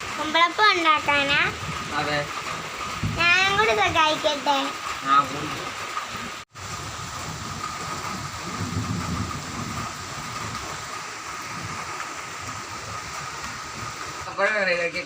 കുമ്പളപ്പം ഉണ്ടാക്കാനാ? അതെ. ഞാനും കൂടി സഹായിക്കട്ടെ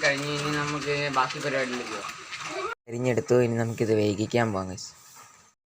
കഴിഞ്ഞ് ഇനി നമുക്ക് ബാക്കി പരിപാടിയിലേക്ക് പോവാം. അരിഞ്ഞെടുത്തു ഇനി നമുക്കിത് വേവിക്കാൻ പോകാം ഗൈസ്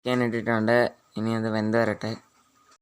വേവിക്കാൻ ഇട്ടിട്ടുണ്ട്. ഇനി അത് വെന്ത് വരട്ടെ.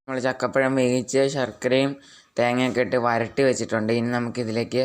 നമ്മൾ ചക്കപ്പഴം വേവിച്ച് ശർക്കരയും തേങ്ങയൊക്കെ ഇട്ട് വരട്ടി വെച്ചിട്ടുണ്ട്. ഇനി നമുക്കിതിലേക്ക്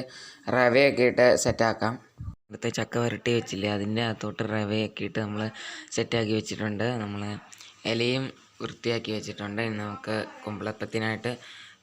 റവയൊക്കെ ഇട്ട് സെറ്റാക്കാം. ഇവിടുത്തെ ചക്ക വരട്ടി വെച്ചില്ലേ അതിന്റെ അകത്തോട്ട് റവയൊക്കെ ഇട്ട് നമ്മൾ സെറ്റാക്കി വെച്ചിട്ടുണ്ട്. നമ്മൾ ഇലയും വൃത്തിയാക്കി വെച്ചിട്ടുണ്ട്. ഇനി നമുക്ക് കുമ്പളപ്പത്തിനായിട്ട്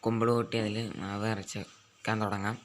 കുമ്പിൾ കൂട്ടി അതിൽ മാവ് അരച്ച് വെക്കാൻ തുടങ്ങാം.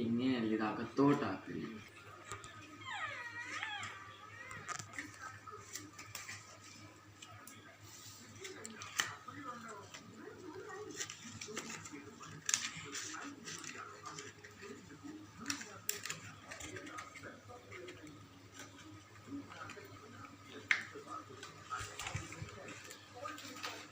ഇങ്ങനെയല്ല ഇത് അകത്തോട്ടാക്കി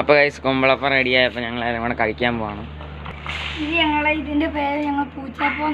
അപ്പോൾ ഗൈസ് കുമ്പളപ്പം റെഡിയായപ്പോൾ ഞങ്ങൾ എല്ലാം കൂടെ കഴിക്കാൻ പോവാണ്. ഇത് ഞങ്ങളെ ഇതിന്റെ പേര് ഞങ്ങൾ പൂച്ചപ്പോ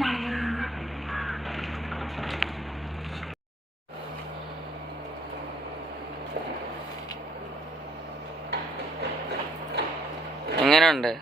എങ്ങനെയുണ്ട്?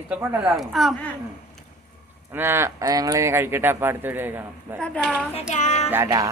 ഇഷ്ടപ്പെട്ടല്ലോ ആ എന്നാ ഞങ്ങൾ കഴിക്കട്ടെ അപ്പം അടുത്ത വീഡിയോ കാണാം. ടാറ്റാ.